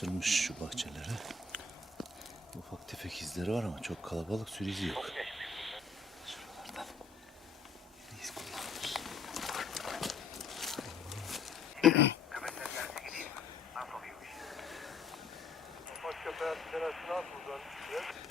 alıştırmış şu bahçelere. Ufak tefek izleri var ama çok kalabalık sürücü yok. Şuralardan iz.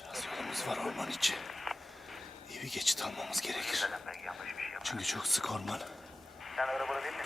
Biraz yolumuz var orman içi. İyi bir geçit almamız gerekir. Çünkü çok sık orman.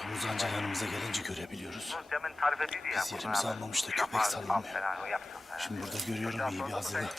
Domuz anca yanımıza gelince görebiliyoruz. Biz yerimizi almamış da köpek sallanmıyor. Şimdi burada görüyorum iyi bir hazırlık.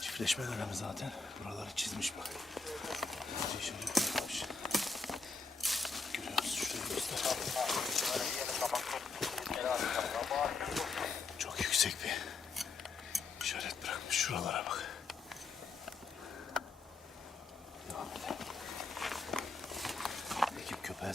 Çiftleşme dönemi zaten. Buraları çizmiş bak. İyice şöyle bırakmış. Görüyor musun? Şurayı göster. Çok yüksek bir işaret bırakmış. Şuralara bak.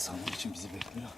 Salmak için bizi bekliyor.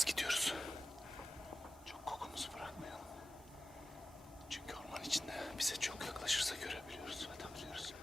Çapraz gidiyoruz. Çok kokumuzu bırakmayalım. Çünkü orman içinde bize çok yaklaşırsa görebiliyoruz ve tanıyoruz.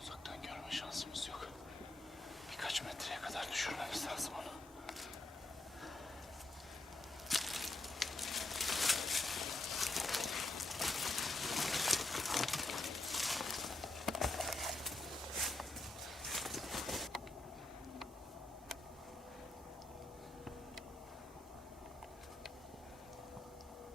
Uzaktan görme şansımız yok. Birkaç metreye kadar düşürmemiz lazım onu.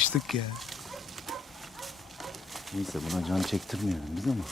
Bakıştık ya. Neyse buna can çektirmeyelim biz ama.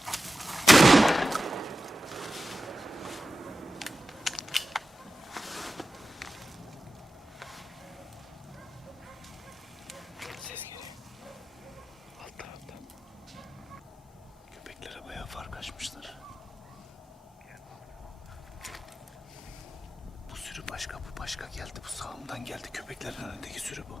Başka geldi. Bu sağımdan geldi. Köpeklerin önündeki sürü bu.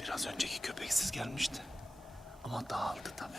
Biraz önceki köpeksiz gelmişti. Ama dağıldı tabii.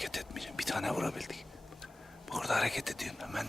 Hareket etmeyeceğim. Bir tane vurabildik. Burada hareket ediyorum. Hemen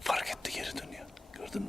fark etti geri dönüyor. Gördün mü?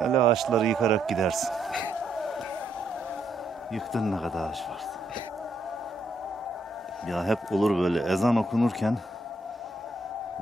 Öyle ağaçları yıkarak gidersin. Yıktın ne kadar ağaç var. Ya hep olur böyle ezan okunurken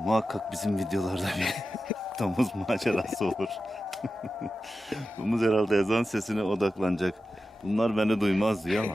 muhakkak bizim videolarda bir domuz macerası olur. Domuz herhalde ezan sesine odaklanacak. Bunlar beni duymaz diyor ama.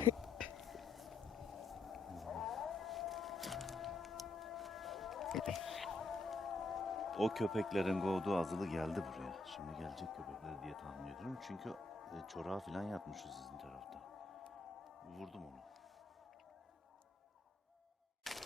Köpeklerin kovduğu azılı geldi buraya. Şimdi gelecek köpekler diye tahmin ediyorum. Çünkü e, çorağa falan yatmışız sizin tarafta. Vurdum onu.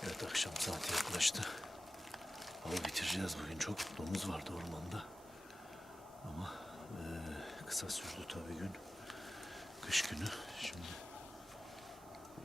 Evet akşam saati yaklaştı. Hava bitireceğiz bugün çok. Domuz vardı ormanda. Ama eee, kısa sürdü tabii gün. Kış günü. Şimdi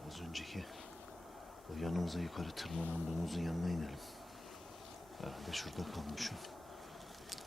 az önceki o yanımıza yukarı tırmanan domuzun yanına inelim. Herhalde şurada kalmışım.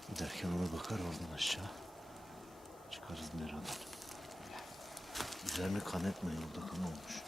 Giderken ona bakar oradan aşağı. Çıkarız meradan. Üzerini kan etmeyin orada kan olmuş.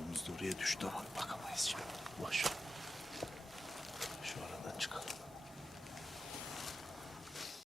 Domuz da oraya düştü ama bakamayız şimdi. Boş ver.